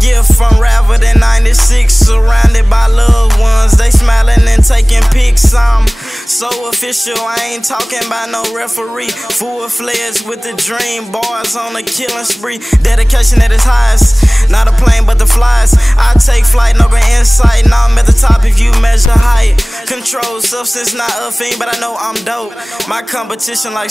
gift from Rabbit in 96, surrounded by loved ones. They smiling and taking pics. I'm so official, I ain't talking about no referee. Full of fledged with the dream, bars on a killing spree. Dedication at its highest, not a plane but the flies. I take flight, no grand insight. Now I'm at the top if you measure height. Control substance, not a fiend, but I know I'm dope. My competition like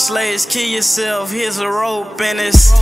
slaves, kill yourself. Here's a rope and it's.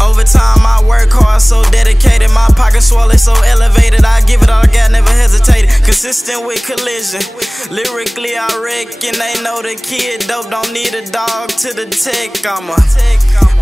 Over time, I work hard, so dedicated. My pocket swollen, so elevated. I give it all I got, never hesitated. Consistent with collision. Lyrically, I reckon they know the kid dope. Don't need a dog to the tech. I'm a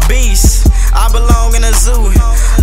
beast. I belong in a zoo.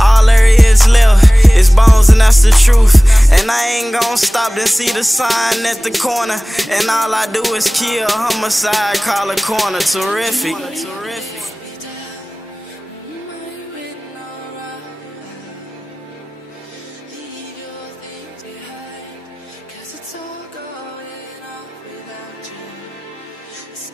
All there is left is bones, and that's the truth. And I ain't gon' stop to see the sign at the corner. And all I do is kill homicide, call a corner. Terrific.